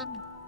Amen.